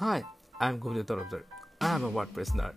Hi, I'm Govinda Tarabdar. I'm a WordPress nerd.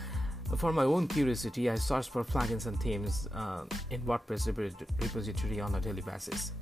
for my own curiosity, I search for plugins and themes uh, in WordPress repository on a daily basis.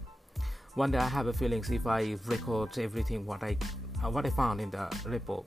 One day I have a feeling if I record everything what I uh, what I found in the repo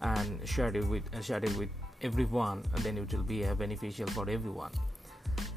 and share it with uh, share it with everyone, then it will be beneficial for everyone.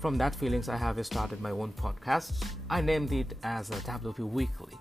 From that feelings, I have started my own podcast. I named it as a WP Weekly.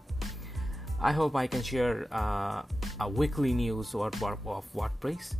I hope I can share uh, a weekly news or of WordPress.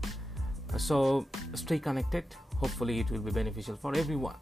So stay connected. Hopefully, it will be beneficial for everyone.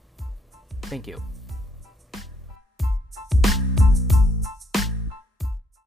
Thank you.